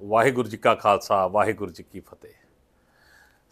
ਵਾਹਿਗੁਰੂ ਜੀ ਕਾ ਖਾਲਸਾ, ਵਾਹਿਗੁਰੂ ਜੀ ਕੀ ਫਤਿਹ।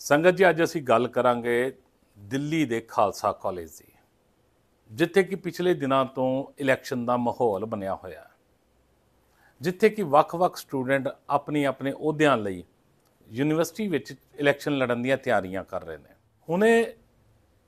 ਸੰਗਤ ਜੀ, ਅੱਜ ਅਸੀਂ ਗੱਲ ਕਰਾਂਗੇ ਦਿੱਲੀ ਦੇ ਖਾਲਸਾ ਕਾਲਜ ਦੀ, ਜਿੱਥੇ ਕਿ ਪਿਛਲੇ ਦਿਨਾਂ ਤੋਂ ਇਲੈਕਸ਼ਨ ਦਾ ਮਾਹੌਲ ਬਣਿਆ ਹੋਇਆ ਜਿੱਥੇ ਕਿ ਵੱਖ-ਵੱਖ ਸਟੂਡੈਂਟ ਆਪਣੀ ਆਪਣੇ ਅਹੁਦਿਆਂ ਲਈ ਯੂਨੀਵਰਸਿਟੀ ਵਿੱਚ ਇਲੈਕਸ਼ਨ ਲੜਨ ਦੀਆਂ ਤਿਆਰੀਆਂ ਕਰ ਰਹੇ ਨੇ। ਹੁਣੇ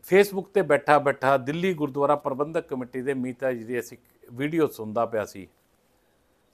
ਫੇਸਬੁੱਕ ਤੇ ਬੈਠਾ ਬੈਠਾ ਦਿੱਲੀ ਗੁਰਦੁਆਰਾ ਪ੍ਰਬੰਧਕ ਕਮੇਟੀ ਦੇ ਮੀਤਾ ਜੀ ਦੀ ਅਸੀਂ ਵੀਡੀਓ ਸੁਣਦਾ ਪਿਆ ਸੀ,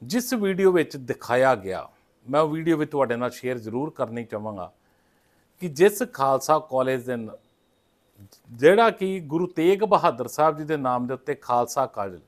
ਜਿਸ ਵੀਡੀਓ ਵਿੱਚ ਦਿਖਾਇਆ ਗਿਆ ਮੈਂ ਉਹ ਵੀਡੀਓ ਵੀ ਤੁਹਾਡੇ ਨਾਲ ਸ਼ੇਅਰ ਜ਼ਰੂਰ ਕਰਨੀ ਚਾਹਾਂਗਾ ਕਿ ਜਿਸ ਖਾਲਸਾ ਕਾਲਜ ਦੇ ਨ- ਜਿਹੜਾ ਕਿ ਗੁਰੂ ਤੇਗ ਬਹਾਦਰ ਸਾਹਿਬ ਜੀ ਦੇ ਨਾਮ ਦੇ ਉੱਤੇ ਖਾਲਸਾ ਕਾਲਜ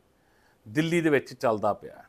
ਦਿੱਲੀ ਦੇ ਵਿੱਚ ਚੱਲਦਾ ਪਿਆ ਹੈ।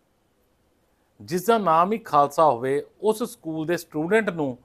ਜਿਸ ਦਾ ਨਾਮ ਹੀ ਖਾਲਸਾ ਹੋਵੇ, ਉਸ ਸਕੂਲ ਦੇ ਸਟੂਡੈਂਟ ਨੂੰ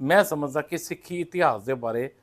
ਮੈਂ ਸਮਝਦਾ ਕਿ ਸਿੱਖੀ ਇਤਿਹਾਸ ਦੇ ਬਾਰੇ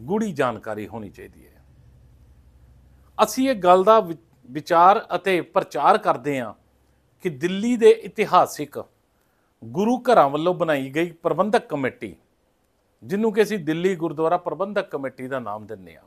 ਗੂੜੀ ਜਾਣਕਾਰੀ ਹੋਣੀ ਚਾਹੀਦੀ ਹੈ। ਅਸੀਂ ਇਹ ਗੱਲ ਦਾ ਵਿ- ਵਿਚਾਰ ਅਤੇ ਪ੍ਰਚਾਰ ਕਰਦੇ ਹਾਂ ਕਿ ਦਿੱਲੀ ਦੇ ਇਤਿਹਾਸਿਕ ਗੁਰੂ ਘਰਾਂ ਵੱਲੋਂ ਬਣਾਈ ਗਈ ਪ੍ਰਬੰਧਕ ਕਮੇਟੀ ਜਿਹਨੂੰ ਕਿ ਅਸੀਂ ਦਿੱਲੀ ਗੁਰਦੁਆਰਾ ਪ੍ਰਬੰਧਕ ਕਮੇਟੀ ਦਾ ਨਾਮ ਦਿੰਦੇ ਹਾਂ।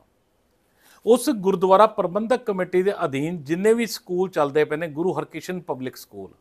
ਉਸ ਗੁਰਦੁਆਰਾ ਪ੍ਰਬੰਧਕ ਕਮੇਟੀ ਦੇ ਅਧੀਨ ਜਿੰਨੇ ਵੀ ਸਕੂਲ ਚੱਲਦੇ ਪਏ ਨੇ ਗੁਰੂ ਹਰਕ੍ਰਿਸ਼ਨ ਪਬਲਿਕ ਸਕੂਲ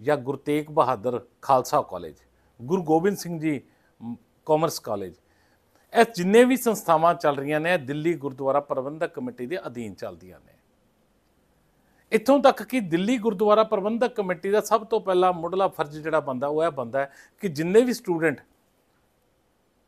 ਜਾਂ ਗੁਰੂ ਤੇਗ ਬਹਾਦਰ ਖਾਲਸਾ ਕਾਲਜ ਗੁਰੂ ਗੋਬਿੰਦ ਸਿੰਘ ਜੀ ਮ, ਕਾਮਰਸ ਕਾਲਜ ਇਹ ਜਿੰਨੇ ਵੀ ਸੰਸਥਾਵਾਂ ਚੱਲ ਰਹੀਆਂ ਨੇ ਦਿੱਲੀ ਗੁਰਦੁਆਰਾ ਪ੍ਰਬੰਧਕ ਕਮੇਟੀ ਦੇ ਅਧੀਨ ਚੱਲਦੀਆਂ ਨੇ। ਇੱਥੋਂ ਤੱਕ ਕਿ ਦਿੱਲੀ ਗੁਰਦੁਆਰਾ ਪ੍ਰਬੰਧਕ ਕਮੇਟੀ ਦਾ ਸਭ ਤੋਂ ਪਹਿਲਾ ਮੁੱਢਲਾ ਫਰਜ਼ ਜਿਹੜਾ ਬੰਦਾ ਉਹ ਇਹ ਬੰਦਾ ਹੈ ਕਿ ਜਿੰਨੇ ਵੀ ਸਟੂਡੈਂਟ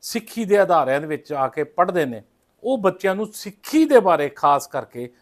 ਸਿੱਖੀ ਦੇ ਆਧਾਰਿਆਂ ਦੇ ਵਿੱਚ ਆ ਕੇ ਪੜ੍ਹਦੇ ਨੇ, ਉਹ ਬੱਚਿਆਂ ਨੂੰ ਸਿੱਖੀ ਦੇ ਬਾਰੇ ਖਾਸ ਕਰਕੇ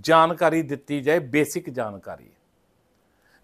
ਜਾਣਕਾਰੀ ਦਿੱਤੀ ਜਾਏ, ਬੇਸਿਕ ਜਾਣਕਾਰੀ।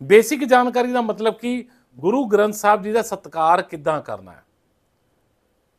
ਬੇਸਿਕ ਜਾਣਕਾਰੀ ਦਾ ਮਤਲਬ ਕਿ ਗੁਰੂ ਗ੍ਰੰਥ ਸਾਹਿਬ ਜੀ ਦਾ ਸਤਕਾਰ ਕਿੱਦਾਂ ਕਰਨਾ ਹੈ?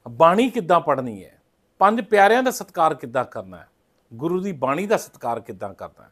ਬਾਣੀ ਕਿੱਦਾਂ ਪੜ੍ਹਨੀ ਹੈ? ਪੰਜ ਪਿਆਰਿਆਂ ਦਾ ਸਤਕਾਰ ਕਿੱਦਾਂ ਕਰਨਾ ਹੈ? ਗੁਰੂ ਦੀ ਬਾਣੀ ਦਾ ਸਤਕਾਰ ਕਿੱਦਾਂ ਕਰਨਾ ਹੈ?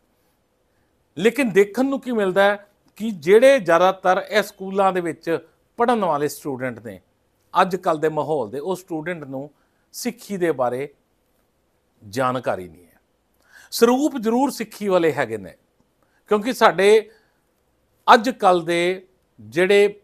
ਲੇਕਿਨ ਦੇਖਣ ਨੂੰ ਕੀ ਮਿਲਦਾ ਹੈ ਕਿ ਜਿਹੜੇ ਜ਼ਿਆਦਾਤਰ ਇਹ ਸਕੂਲਾਂ ਦੇ ਵਿੱਚ ਪੜ੍ਹਨ ਵਾਲੇ ਸਟੂਡੈਂਟ ਨੇ ਅੱਜ ਕੱਲ ਦੇ ਮਾਹੌਲ ਦੇ, ਉਹ ਸਟੂਡੈਂਟ ਨੂੰ ਸਿੱਖੀ ਦੇ ਬਾਰੇ ਜਾਣਕਾਰੀ ਨਹੀਂ ਹੈ। ਸਰੂਪ ਜ਼ਰੂਰ ਸਿੱਖੀ ਵਾਲੇ ਹੈਗੇ ਨੇ, ਕਿਉਂਕਿ ਸਾਡੇ ਅੱਜ ਕੱਲ ਦੇ ਜਿਹੜੇ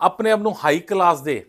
ਆਪਣੇ ਆਪ ਨੂੰ ਹਾਈ ਕਲਾਸ ਦੇ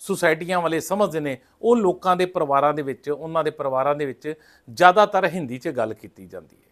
ਸੁਸਾਇਟੀਆਂ ਵਾਲੇ ਸਮਝਦੇ ਨੇ, ਉਹ ਲੋਕਾਂ ਦੇ ਪਰਿਵਾਰਾਂ ਦੇ ਵਿੱਚ, ਉਹਨਾਂ ਦੇ ਪਰਿਵਾਰਾਂ ਦੇ ਵਿੱਚ ਜ਼ਿਆਦਾਤਰ ਹਿੰਦੀ 'ਚ ਗੱਲ ਕੀਤੀ ਜਾਂਦੀ ਹੈ।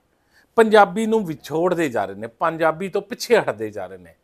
ਪੰਜਾਬੀ ਨੂੰ ਵਿਛੋੜਦੇ ਜਾ ਰਹੇ ਨੇ, ਪੰਜਾਬੀ ਤੋਂ ਪਿੱਛੇ ਹਟਦੇ ਜਾ ਰਹੇ ਨੇ।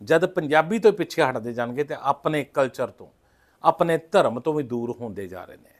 ਜਦ ਪੰਜਾਬੀ ਤੋਂ ਪਿੱਛੇ ਹਟਦੇ ਜਾਣਗੇ ਤੇ ਆਪਣੇ ਕਲਚਰ ਤੋਂ, ਆਪਣੇ ਧਰਮ ਤੋਂ ਵੀ ਦੂਰ ਹੁੰਦੇ ਜਾ ਰਹੇ ਨੇ।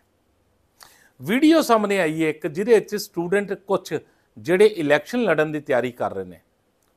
ਵੀਡੀਓ ਸਾਹਮਣੇ ਆਈ ਹੈ, ਇੱਕ ਜਿਹਦੇ ਵਿੱਚ ਸਟੂਡੈਂਟ ਕੁਝ ਜਿਹੜੇ ਇਲੈਕਸ਼ਨ ਲੜਨ ਦੀ ਤਿਆਰੀ ਕਰ ਰਹੇ ਨੇ,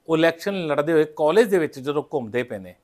ਉਹ ਇਲੈਕਸ਼ਨ ਲੜਦੇ ਹੋਏ ਕਾਲਜ ਦੇ ਵਿੱਚ ਜਦੋਂ ਘੁੰਮਦੇ ਪਏ ਨੇ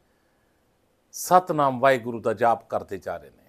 ਸਤਨਾਮ ਵਾਹਿਗੁਰੂ ਦਾ ਜਾਪ ਕਰਦੇ ਜਾ ਰਹੇ ਨੇ।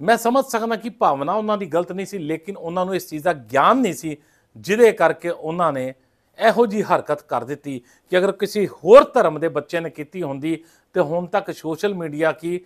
ਮੈਂ ਸਮਝ ਸਕਦਾ ਕਿ ਭਾਵਨਾ ਉਹਨਾਂ ਦੀ ਗਲਤ ਨਹੀਂ ਸੀ, ਲੇਕਿਨ ਉਹਨਾਂ ਨੂੰ ਇਸ ਚੀਜ਼ ਦਾ ਗਿਆਨ ਨਹੀਂ ਸੀ, ਜਿਹਦੇ ਕਰਕੇ ਉਹਨਾਂ ਨੇ ਇਹੋ ਜੀ ਹਰਕਤ ਕਰ ਦਿੱਤੀ ਕਿ ਅਗਰ ਕਿਸੇ ਹੋਰ ਧਰਮ ਦੇ ਬੱਚੇ ਨੇ ਕੀਤੀ ਹੁੰਦੀ, ਤੇ ਹੁਣ ਤੱਕ ਸੋਸ਼ਲ ਮੀਡੀਆ ਕੀ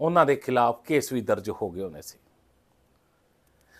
ਉਹਨਾਂ ਦੇ ਖਿਲਾਫ ਕੇਸ ਵੀ ਦਰਜ ਹੋ ਗਏ ਹੋਣੇ ਸੀ।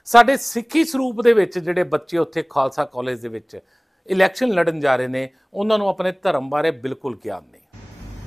ਸਾਡੇ ਸਿੱਖੀ ਸਰੂਪ ਦੇ ਵਿੱਚ ਜਿਹੜੇ ਬੱਚੇ ਉੱਥੇ ਖਾਲਸਾ ਕਾਲਜ ਦੇ ਵਿੱਚ ਇਲੈਕਸ਼ਨ ਲੜਨ ਜਾ ਰਹੇ ਨੇ, ਉਹਨਾਂ ਨੂੰ ਆਪਣੇ ਧਰਮ ਬਾਰੇ ਬਿਲਕੁਲ ਗਿਆਨ ਨਹੀਂ।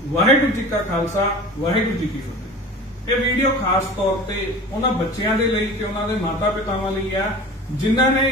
ਵਾਹਿਗੁਰੂ ਜੀ ਕਾ ਖਾਲਸਾ, ਵਾਹਿਗੁਰੂ ਜੀ ਕੀ ਫਤਿਹ। ਇਹ ਵੀਡੀਓ ਖਾਸ ਤੌਰ ਤੇ ਉਹਨਾਂ ਬੱਚਿਆਂ ਦੇ ਲਈ ਤੇ ਉਹਨਾਂ ਦੇ ਮਾਤਾ-ਪਿਤਾਵਾਂ ਲਈ ਆ, ਜਿਨ੍ਹਾਂ ਨੇ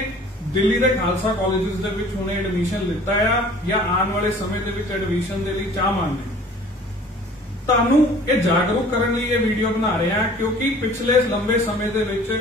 ਦਿੱਲੀ ਦੇ ਖਾਲਸਾ ਕਾਲਜਸ ਦੇ ਵਿੱਚ ਹੁਣੇ ਐਡਮਿਸ਼ਨ ਲਿੱਤਾ ਆ ਜਾਂ ਆਉਣ ਵਾਲੇ ਸਮੇਂ ਦੇ ਵਿੱਚ ਐਡਮਿਸ਼ਨ ਦੇ ਲਈ ਚਾਹ ਮੰਨਦੇ ਤੁਹਾਨੂੰ ਇਹ ਜਾਗਰੂਕ ਕਰਨ ਲਈ ਇਹ ਵੀਡੀਓ ਬਣਾ ਰਹੇ ਆ, ਕਿਉਂਕਿ ਪਿਛਲੇ ਲੰਬੇ ਸਮੇਂ ਦੇ ਵਿੱਚ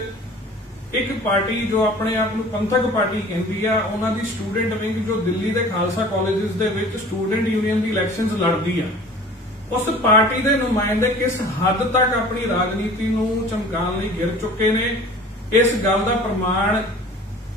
ਇੱਕ ਪਾਰਟੀ ਜੋ ਆਪਣੇ ਆਪ ਨੂੰ ਪੰਥਕ ਪਾਰਟੀ ਕਹਿੰਦੀ ਆ, ਉਹਨਾਂ ਦੀ ਸਟੂਡੈਂਟ ਵਿੰਗ ਜੋ ਦਿੱਲੀ ਦੇ ਖਾਲਸਾ ਕਾਲਜਸ ਦੇ ਵਿੱਚ ਸਟੂਡੈਂਟ ਯੂਨੀਅਨ ਦੀ ਇਲੈਕਸ਼ਨਸ ਲੜਦੀ ਆ। ਉਸ ਪਾਰਟੀ ਦੇ ਨੁਮਾਇੰਦੇ ਕਿਸ ਹੱਦ ਤੱਕ ਆਪਣੀ ਰਾਜਨੀਤੀ ਨੂੰ ਚਮਕਾਉਣ ਲਈ ਗਿਰ ਚੁੱਕੇ ਨੇ, ਇਸ ਗੱਲ ਦਾ ਪ੍ਰਮਾਣ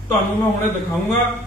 ਤੁਹਾਨੂੰ ਮੈਂ ਹੁਣੇ ਦਿਖਾਉਂਗਾ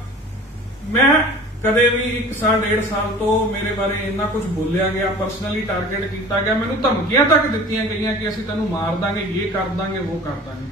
ਮੈਂ ਕਦੇ ਵੀ 1 ਸਾਲ, ਡੇਢ ਸਾਲ ਤੋਂ ਮੇਰੇ ਬਾਰੇ ਇੰਨਾ ਕੁਝ ਬੋਲਿਆ ਗਿਆ ਪਰਸਨਲੀ ਟਾਰਗੇਟ ਕੀਤਾ ਗਿਆ, ਮੈਨੂੰ ਧਮਕੀਆਂ ਤੱਕ ਦਿੱਤੀਆਂ ਗਈਆਂ ਕਿ ਅਸੀਂ ਤੈਨੂੰ ਮਾਰ ਦਾਂਗੇ, ਇਹ ਕਰ ਦਾਂਗੇ, ਉਹ ਕਰ ਦਾਂਗੇ।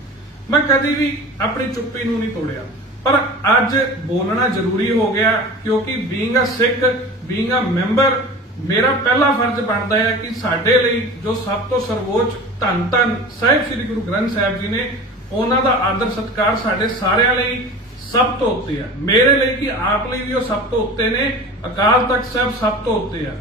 ਮੈਂ ਕਦੇ ਵੀ ਆਪਣੀ ਚੁੱਪੀ ਨੂੰ ਨਹੀਂ ਤੋੜਿਆ। ਪਰ ਅੱਜ ਬੋਲਣਾ ਜ਼ਰੂਰੀ ਹੋ ਗਿਆ ਕਿਉਂਕਿ being a Sikh being a member ਮੇਰਾ ਪਹਿਲਾ ਫਰਜ਼ ਬਣਦਾ ਹੈ ਕਿ ਸਾਡੇ ਲਈ ਜੋ ਸਭ ਤੋਂ ਸਰਵੋੱਚ ਧੰਨ ਧੰਨ ਸਾਹਿਬ ਸ੍ਰੀ ਗੁਰੂ ਗ੍ਰੰਥ ਸਾਹਿਬ ਜੀ ਨੇ, ਉਹਨਾਂ ਦਾ ਆਦਰ ਸਤਕਾਰ ਸਾਡੇ ਸਾਰਿਆਂ ਲਈ ਸਭ ਤੋਂ ਉੱਤੇ ਆ। ਮੇਰੇ ਲਈ ਕੀ ਆਪ ਲਈ ਵੀ ਉਹ ਸਭ ਤੋਂ ਉੱਤੇ ਨੇ? ਅਕਾਲ ਤਖਤ ਸਾਹਿਬ ਸਭ ਤੋਂ ਉੱਤੇ ਆ।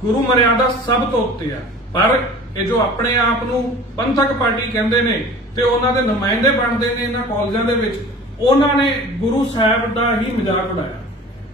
ਗੁਰੂ ਮਰਿਆਦਾ ਸਭ ਤੋਂ ਉੱਤੇ ਆ। ਪਰ ਇਹ ਜੋ ਆਪਣੇ ਆਪ ਨੂੰ ਪੰਥਕ ਪਾਰਟੀ ਕਹਿੰਦੇ ਨੇ ਤੇ ਉਹਨਾਂ ਦੇ ਨੁਮਾਇੰਦੇ ਬਣਦੇ ਨੇ ਇਹਨਾਂ ਕਾਲਜਾਂ ਦੇ ਵਿੱਚ, ਉਹਨਾਂ ਨੇ ਗੁਰੂ ਸਾਹਿਬ ਦਾ ਹੀ ਮਜ਼ਾਕ ਉਡਾਇਆ।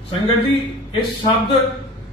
ਸੰਗਤ ਜੀ ਇਸ ਸ਼ਬਦ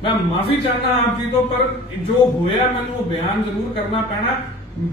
ਮੈਂ ਮਾਫੀ ਚਾਹਨਾ ਆਪ ਜੀ ਤੋਂ, ਪਰ ਜੋ ਹੋਇਆ ਮੈਨੂੰ ਉਹ ਬਿਆਨ ਜ਼ਰੂਰ ਕਰਨਾ ਪੈਣਾ।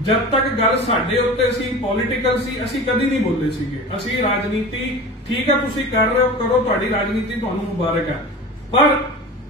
ਜਦ ਤੱਕ ਗੱਲ ਸਾਡੇ ਉੱਤੇ ਸੀ ਪੋਲੀਟੀਕਲ ਸੀ, ਅਸੀਂ ਕਦੀ ਨਹੀਂ ਬੋਲੇ ਸੀਗੇ। ਅਸੀਂ ਰਾਜਨੀਤੀ, ਠੀਕ ਹੈ, ਤੁਸੀਂ ਕਰ ਰਹੇ ਹੋ, ਕਰੋ, ਤੁਹਾਡੀ ਰਾਜਨੀਤੀ ਤੁਹਾਨੂੰ ਮੁਬਾਰਕ ਹੈ। ਪਰ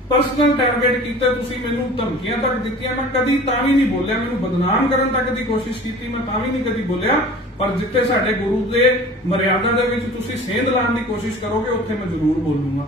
ਪਰਸਨਲ ਟਾਰਗੇਟ ਕੀਤਾ, ਤੁਸੀਂ ਮੈਨੂੰ ਧਮਕੀਆਂ ਤੱਕ ਦਿੱਤੀਆਂ, ਮੈਂ ਕਦੀ ਤਾਂ ਵੀ ਨਹੀਂ ਬੋਲਿਆ। ਮੈਨੂੰ ਬਦਨਾਮ ਕਰਨ ਤੱਕ ਦੀ ਕੋਸ਼ਿਸ਼ ਕੀਤੀ, ਮੈਂ ਤਾਂ ਵੀ ਨਹੀਂ ਕਦੀ ਬੋਲਿਆ। ਪਰ ਜਿੱਥੇ ਸਾਡੇ ਗੁਰੂ ਦੇ ਮਰਿਆਦਾ ਦੇ ਵਿੱਚ ਤੁਸੀਂ ਸੇਧ ਲਾਉਣ ਦੀ ਕੋਸ਼ਿਸ਼ ਕਰੋਗੇ, ਉੱਥੇ ਮੈਂ ਜ਼ਰੂਰ ਬੋਲੂੰਗਾ।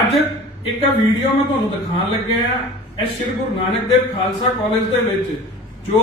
ਅੱਜ ਇੱਕ ਆ ਵੀਡੀਓ ਮੈਂ ਤੁਹਾਨੂੰ ਦਿਖਾਉਣ ਲੱਗਿਆ ਆ, ਇਹ ਸ਼੍ਰੀ ਗੁਰੂ ਨਾਨਕ ਦੇਵ ਖਾਲਸਾ ਕਾਲਜ ਦੇ ਵਿੱਚ, ਜੋ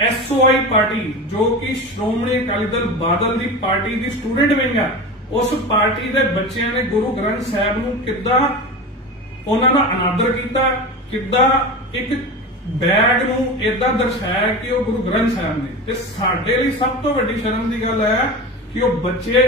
ਐਸਓਆਈ ਪਾਰਟੀ, ਜੋ ਕਿ ਸ਼੍ਰੋਮਣੀ ਅਕਾਲੀ ਦਲ ਬਾਦਲ ਦੀ ਪਾਰਟੀ ਦੀ ਸਟੂਡੈਂਟ ਵਿੰਗ ਆ, ਉਸ ਪਾਰਟੀ ਦੇ ਬੱਚਿਆਂ ਨੇ ਗੁਰੂ ਗ੍ਰੰਥ ਸਾਹਿਬ ਨੂੰ ਕਿੱਦਾਂ ਉਹਨਾਂ ਦਾ ਅਨਾਦਰ ਕੀਤਾ, ਕਿੱਦਾਂ ਇੱਕ ਬੈਗ ਨੂੰ ਇਦਾਂ ਦਰਸਾਇਆ ਕਿ ਉਹ ਗੁਰੂ ਗ੍ਰੰਥ ਸਾਹਿਬ ਨੇ। ਤੇ ਸਾਡੇ ਲਈ ਸਭ ਤੋਂ ਵੱਡੀ ਸ਼ਰਮ ਦੀ ਗੱਲ ਹੈ ਕਿ ਉਹ ਬੱਚੇ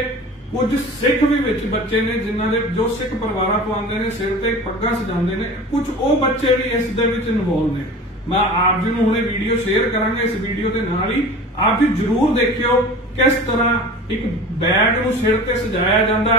ਕੁਝ ਸਿੱਖ ਵੀ ਵਿੱਚ ਬੱਚੇ ਨੇ, ਜਿਨ੍ਹਾਂ ਦੇ ਜੋ ਸਿੱਖ ਪਰਿਵਾਰਾਂ ਤੋਂ ਆਉਂਦੇ ਨੇ, ਸਿਰ ਤੇ ਪੱਗਾਂ ਸਜਾਉਂਦੇ ਨੇ, ਕੁਝ ਉਹ ਬੱਚੇ ਵੀ ਇਸ ਦੇ ਵਿੱਚ ਇਨਵੋਲ ਨੇ। ਮੈਂ ਆਪ ਜੀ ਨੂੰ ਹੁਣੇ ਵੀਡੀਓ ਸ਼ੇਅਰ ਕਰਾਂਗਾ, ਇਸ ਵੀਡੀਓ ਦੇ ਨਾਲ ਹੀ ਆਪ ਜੀ ਜਰੂਰ ਦੇਖਿਓ ਕਿਸ ਤਰ੍ਹਾਂ ਇੱਕ ਬੈਗ ਨੂੰ ਸਿਰ ਤੇ ਸਜਾਇਆ ਜਾਂਦਾ,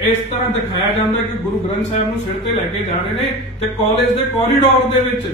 ਇਸ ਤਰ੍ਹਾਂ ਦਿਖਾਇਆ ਜਾਂਦਾ ਕਿ ਗੁਰੂ ਗ੍ਰੰਥ ਸਾਹਿਬ ਨੂੰ ਸਿਰ ਤੇ ਲੈ ਕੇ ਜਾ ਰਹੇ ਨੇ ਤੇ ਕਾਲਜ ਦੇ ਕੋਰੀਡੋਰ ਦੇ ਵਿੱਚ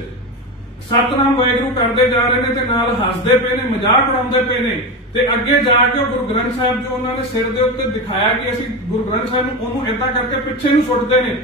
ਸਤਨਾਮ ਵਾਹਿਗੁਰੂ ਕਰਦੇ ਜਾ ਰਹੇ ਨੇ ਤੇ ਨਾਲ ਹੱਸਦੇ ਪਏ ਨੇ, ਮਜ਼ਾਕ ਉਡਾਉਂਦੇ ਪਏ ਨੇ ਤੇ ਅੱਗੇ ਜਾ ਕੇ ਉਹ ਗੁਰੂ ਗ੍ਰੰਥ ਸਾਹਿਬ ਜੋ ਉਹਨਾਂ ਨੇ ਸਿਰ ਦੇ ਉੱਤੇ ਦਿਖਾਇਆ ਕਿ ਅਸੀਂ ਗੁਰੂ ਗ੍ਰੰਥ ਸਾਹਿਬ ਨੂੰ ਉਹਨੂੰ ਏਦਾਂ ਕਰਕੇ ਪਿੱਛੇ ਨੂੰ ਸੁੱਟਦੇ ਨੇ,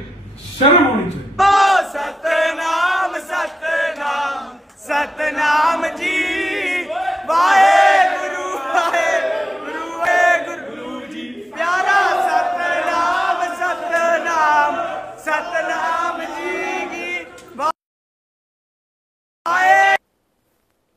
ਸ਼ਰਮ ਹੋਣੀ ਚਾਹੀਦੀ। ਓ ਸਤਨਾਮ ਸਤਨਾਮ ਸਤਨਾਮ ਜੀ, ਵਾਹਿਗੁਰੂ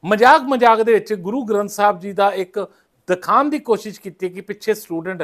ਮਜ਼ਾਕ ਮਜ਼ਾਕ ਦੇ ਵਿੱਚ ਗੁਰੂ ਗ੍ਰੰਥ ਸਾਹਿਬ ਜੀ ਦਾ ਇੱਕ ਦਿਖਾਉਣ ਦੀ ਕੋਸ਼ਿਸ਼ ਕੀਤੀ ਕਿ ਪਿੱਛੇ ਸਟੂਡੈਂਟ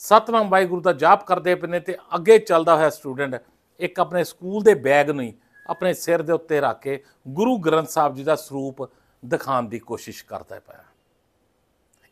ਸਤਨਾਮ ਵਾਹਿਗੁਰੂ ਦਾ ਜਾਪ ਕਰਦੇ ਪਏ ਨੇ ਤੇ ਅੱਗੇ ਚੱਲਦਾ ਹੋਇਆ ਸਟੂਡੈਂਟ ਇੱਕ ਆਪਣੇ ਸਕੂਲ ਦੇ ਬੈਗ ਨੂੰ ਹੀ ਆਪਣੇ ਸਿਰ ਦੇ ਉੱਤੇ ਰੱਖ ਕੇ ਗੁਰੂ ਗ੍ਰੰਥ ਸਾਹਿਬ ਜੀ ਦਾ ਸਰੂਪ ਦਿਖਾਉਣ ਦੀ ਕੋਸ਼ਿਸ਼ ਕਰਦਾ ਪਿਆ।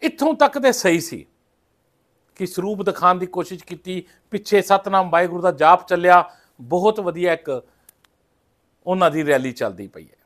ਇੱਥੋਂ ਤੱਕ ਤੇ ਸਹੀ ਸੀ ਕਿ ਸਰੂਪ ਦਿਖਾਉਣ ਦੀ ਕੋਸ਼ਿਸ਼ ਕੀਤੀ, ਪਿੱਛੇ ਸਤਨਾਮ ਵਾਹਿਗੁਰੂ ਦਾ ਜਾਪ ਚੱਲਿਆ, ਬਹੁਤ ਵਧੀਆ ਇੱਕ ਉਹਨਾਂ ਦੀ ਰੈਲੀ ਚੱਲਦੀ ਪਈ ਹੈ।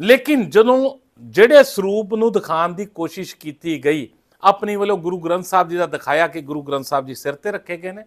ਲੇਕਿਨ ਜਦੋਂ ਜਿਹੜੇ ਸਰੂਪ ਨੂੰ ਦਿਖਾਉਣ ਦੀ ਕੋਸ਼ਿਸ਼ ਕੀਤੀ ਗਈ, ਆਪਣੀ ਵੱਲੋਂ ਗੁਰੂ ਗ੍ਰੰਥ ਸਾਹਿਬ ਜੀ ਦਾ ਦਿਖਾਇਆ ਕਿ ਗੁਰੂ ਗ੍ਰੰਥ ਸਾਹਿਬ ਜੀ ਸਿਰ ਤੇ ਰੱਖੇ ਗਏ ਨੇ,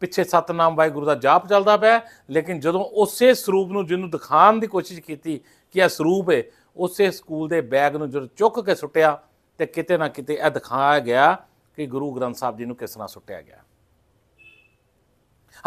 ਪਿੱਛੇ ਸਤਨਾਮ ਵਾਹਿਗੁਰੂ ਦਾ ਜਾਪ ਚੱਲਦਾ ਪਿਆ, ਲੇਕਿਨ ਜਦੋਂ ਉਸੇ ਸਰੂਪ ਨੂੰ ਜਿਹਨੂੰ ਦਿਖਾਉਣ ਦੀ ਕੋਸ਼ਿਸ਼ ਕੀਤੀ ਕਿ ਇਹ ਸਰੂਪ ਹੈ ਉਸੇ ਸਕੂਲ ਦੇ ਬੈਗ ਨੂੰ ਜਦੋਂ ਚੁੱਕ ਕੇ ਸੁੱਟਿਆ ਤੇ ਕਿਤੇ ਨਾ ਕਿਤੇ ਇਹ ਦਿਖਾਇਆ ਗਿਆ ਕਿ ਗੁਰੂ ਗ੍ਰੰਥ ਸਾਹਿਬ ਜੀ ਨੂੰ ਕਿਸ ਤਰ੍ਹਾਂ ਸੁੱਟਿਆ ਗਿਆ।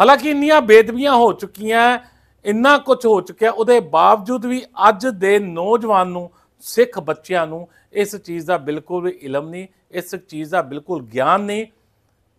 ਹਾਲਾਂਕਿ ਇੰਨੀਆਂ ਬੇਦਬੀਆਂ ਹੋ ਚੁੱਕੀਆਂ ਇੰਨਾ ਕੁਝ ਹੋ ਚੁੱਕਿਆ, ਉਹਦੇ ਬਾਵਜੂਦ ਵੀ ਅੱਜ ਦੇ ਨੌਜਵਾਨ ਨੂੰ, ਸਿੱਖ ਬੱਚਿਆਂ ਨੂੰ ਇਸ ਚੀਜ਼ ਦਾ ਬਿਲਕੁਲ ਵੀ ਇਲਮ ਨਹੀਂ, ਇਸ ਚੀਜ਼ ਦਾ ਬਿਲਕੁਲ ਗਿਆਨ ਨਹੀਂ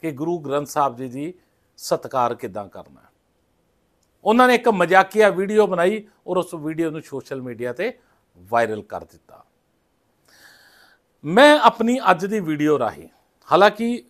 ਕਿ ਗੁਰੂ ਗ੍ਰੰਥ ਸਾਹਿਬ ਜੀ ਦੀ ਸਤਕਾਰ ਕਿਦਾਂ ਕਰਨਾ ਉਹਨਾਂ ਨੇ ਇੱਕ ਮਜ਼ਾਕੀਆ ਵੀਡੀਓ ਬਣਾਈ, ਔਰ ਉਸ ਵੀਡੀਓ ਨੂੰ ਸੋਸ਼ਲ ਮੀਡੀਆ ਤੇ ਵਾਇਰਲ ਕਰ ਦਿੱਤਾ। ਮੈਂ ਆਪਣੀ ਅੱਜ ਦੀ ਵੀਡੀਓ ਰਾਹੀਂ, ਹਾਲਾਂਕਿ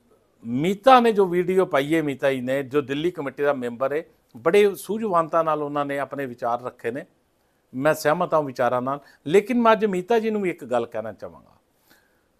ਮੀਤਾ ਨੇ ਜੋ ਵੀਡੀਓ ਪਾਈ ਹੈ, ਮੀਤਾ ਜੀ ਨੇ, ਜੋ ਦਿੱਲੀ ਕਮੇਟੀ ਦਾ ਮੈਂਬਰ ਹੈ ਬੜੇ ਸੂਝਵਾਨਤਾ ਨਾਲ ਉਹਨਾਂ ਨੇ ਆਪਣੇ ਵਿਚਾਰ ਰੱਖੇ ਨੇ। ਮੈਂ ਸਹਿਮਤ ਹਾਂ ਵਿਚਾਰਾਂ ਨਾਲ। ਲੇਕਿਨ ਮੈਂ ਅੱਜ ਮੀਤਾ ਜੀ ਨੂੰ ਵੀ ਇੱਕ ਗੱਲ ਕਹਿਣਾ ਚਾਹਾਂਗਾ।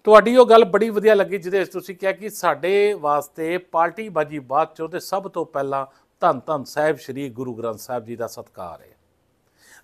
ਤੁਹਾਡੀ ਉਹ ਗੱਲ ਬੜੀ ਵਧੀਆ ਲੱਗੀ ਜਿਹਦੇ ਵਿੱਚ ਤੁਸੀਂ ਕਿਹਾ ਕਿ ਸਾਡੇ ਵਾਸਤੇ ਪਾਰਟੀ ਬਾਜੀ ਬਾਅਦ ਚੋਂ ਤੇ ਸਭ ਤੋਂ ਪਹਿਲਾਂ ਧੰਨ ਧੰਨ ਸਾਹਿਬ ਸ੍ਰੀ ਗੁਰੂ ਗ੍ਰੰਥ ਸਾਹਿਬ ਜੀ ਦਾ ਸਤਕਾਰ ਹੈ।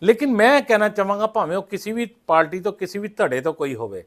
ਲੇਕਿਨ ਮੈਂ ਕਹਿਣਾ ਚਾਹਾਂਗਾ ਭਾਵੇਂ ਉਹ ਕਿਸੇ ਵੀ ਪਾਰਟੀ ਤੋਂ, ਕਿਸੇ ਵੀ ਧੜੇ ਤੋਂ ਕੋਈ ਹੋਵੇ,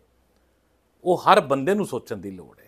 ਉਹ ਹਰ ਬੰਦੇ ਨੂੰ ਸੋਚਣ ਦੀ ਲੋੜ ਹੈ।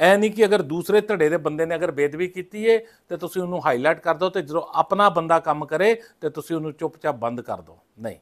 ਐ ਨਹੀਂ ਕਿ ਅਗਰ ਦੂਸਰੇ ਧੜੇ ਦੇ ਬੰਦੇ ਨੇ ਅਗਰ ਬੇਦਬੀ ਕੀਤੀ ਹੈ ਤੇ ਤੁਸੀਂ ਉਹਨੂੰ ਹਾਈਲਾਈਟ ਕਰ ਦਿਓ ਤੇ ਜਦੋਂ ਆਪਣਾ ਬੰਦਾ ਕੰਮ ਕਰੇ, ਤੇ ਤੁਸੀਂ ਉਹਨੂੰ ਚੁੱਪਚਾਪ ਬੰਦ ਕਰ ਦਿਓ। ਨਹੀਂ।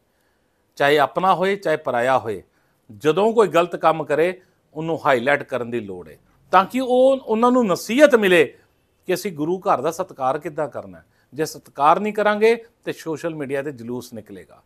ਚਾਹੇ ਆਪਣਾ ਹੋਏ, ਚਾਹੇ ਪਰਾਇਆ ਹੋਏ, ਜਦੋਂ ਕੋਈ ਗਲਤ ਕੰਮ ਕਰੇ, ਉਹਨੂੰ ਹਾਈਲਾਈਟ ਕਰਨ ਦੀ ਲੋੜ ਹੈ ਤਾਂ ਕਿ ਉਹ ਉਹਨਾਂ ਨੂੰ ਨਸੀਹਤ ਮਿਲੇ ਕਿ ਅਸੀਂ ਗੁਰੂ ਘਰ ਦਾ ਸਤਿਕਾਰ ਕਿੱਦਾਂ ਕਰਨਾ ਹੈ। ਜੇ ਸਤਿਕਾਰ ਨਹੀਂ ਕਰਾਂਗੇ, ਤੇ ਸੋਸ਼ਲ ਮੀਡੀਆ ਤੇ ਜਲੂਸ ਨਿਕਲੇਗਾ।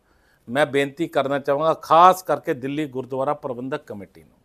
ਮੈਂ ਬੇਨਤੀ ਕਰਨਾ ਚਾਹਾਂਗਾ, ਖਾਸ ਕਰਕੇ ਦਿੱਲੀ ਗੁਰਦੁਆਰਾ ਪ੍ਰਬੰਧਕ ਕਮੇਟੀ ਨੂੰ,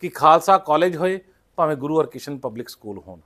ਕਿ ਖਾਲਸਾ ਕਾਲਜ ਹੋਏ ਭਾਵੇਂ ਗੁਰੂ ਹਰਕ੍ਰਿਸ਼ਨ ਪਬਲਿਕ ਸਕੂਲ ਹੋਣ।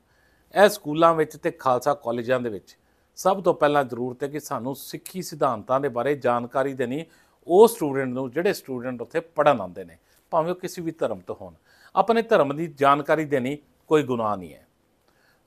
ਇਹ ਸਕੂਲਾਂ ਵਿੱਚ ਤੇ ਖਾਲਸਾ ਕਾਲਜਾਂ ਦੇ ਵਿੱਚ ਸਭ ਤੋਂ ਪਹਿਲਾਂ ਜ਼ਰੂਰਤ ਹੈ ਕਿ ਸਾਨੂੰ ਸਿੱਖੀ ਸਿਧਾਂਤਾਂ ਦੇ ਬਾਰੇ ਜਾਣਕਾਰੀ ਦੇਣੀ। ਉਹ ਸਟੂਡੈਂਟ ਨੂੰ, ਜਿਹੜੇ ਸਟੂਡੈਂਟ ਉੱਥੇ ਪੜ੍ਹਨ ਆਉਂਦੇ ਨੇ, ਭਾਵੇਂ ਉਹ ਕਿਸੇ ਵੀ ਧਰਮ ਤੋਂ ਹੋਣ। ਆਪਣੇ ਧਰਮ ਦੀ ਜਾਣਕਾਰੀ ਦੇਣੀ, ਕੋਈ ਗੁਨਾਹ ਨਹੀਂ ਹੈ।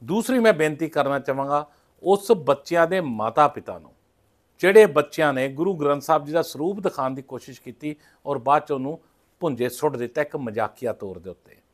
ਦੂਸਰੀ ਮੈਂ ਬੇਨਤੀ ਕਰਨਾ ਚਾਹਾਂਗਾ, ਉਸ ਬੱਚਿਆਂ ਦੇ ਮਾਤਾ-ਪਿਤਾ ਨੂੰ, ਜਿਹੜੇ ਬੱਚਿਆਂ ਨੇ ਗੁਰੂ ਗ੍ਰੰਥ ਸਾਹਿਬ ਜੀ ਦਾ ਸਰੂਪ ਦਿਖਾਉਣ ਦੀ ਕੋਸ਼ਿਸ਼ ਕੀਤੀ ਔਰ ਬਾਅਦ ਚ ਉਹਨੂੰ ਭੁੰਜੇ ਸੁੱਟ ਦਿੱਤਾ ਇੱਕ ਮਜ਼ਾਕੀਆ ਤੌਰ ਦੇ ਉੱਤੇ।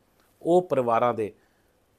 ਉਹ ਪਰਿਵਾਰਾਂ ਦੇ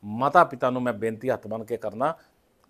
ਮਾਤਾ-ਪਿਤਾ ਨੂੰ ਮੈਂ ਬੇਨਤੀ ਹੱਥ ਬੰਨ੍ਹ ਕੇ ਕਰਨਾ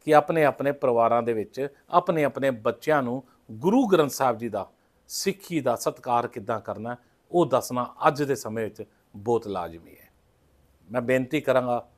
ਕਿ ਆਪਣੇ ਆਪਣੇ ਪਰਿਵਾਰਾਂ ਦੇ ਵਿੱਚ ਆਪਣੇ ਆਪਣੇ ਬੱਚਿਆਂ ਨੂੰ ਗੁਰੂ ਗ੍ਰੰਥ ਸਾਹਿਬ ਜੀ ਦਾ, ਸਿੱਖੀ ਦਾ ਸਤਿਕਾਰ ਕਿੱਦਾਂ ਕਰਨਾ, ਉਹ ਦੱਸਣਾ ਅੱਜ ਦੇ ਸਮੇਂ ਵਿੱਚ ਬਹੁਤ ਲਾਜ਼ਮੀ ਹੈ। ਮੈਂ ਬੇਨਤੀ ਕਰਾਂਗਾ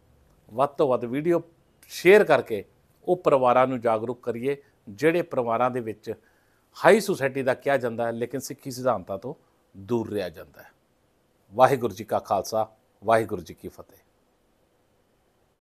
ਵੱਧ ਤੋਂ ਵੱਧ ਵੀਡੀਓ ਸ਼ੇਅਰ ਕਰਕੇ ਉਹ ਪਰਿਵਾਰਾਂ ਨੂੰ ਜਾਗਰੂਕ ਕਰੀਏ, ਜਿਹੜੇ ਪਰਿਵਾਰਾਂ ਦੇ ਵਿੱਚ ਹਾਈ ਸੁਸਾਇਟੀ ਦਾ ਕਿਹਾ ਜਾਂਦਾ ਹੈ, ਲੇਕਿਨ ਸਿੱਖੀ ਸਿਧਾਂਤਾਂ ਤੋਂ ਦੂਰ ਰਿਹਾ ਜਾਂਦਾ ਹੈ। ਵਾਹਿਗੁਰੂ ਜੀ ਕਾ ਖਾਲਸਾ। ਵਾਹਿਗੁਰੂ ਜੀ ਕੀ ਫਤਿਹ।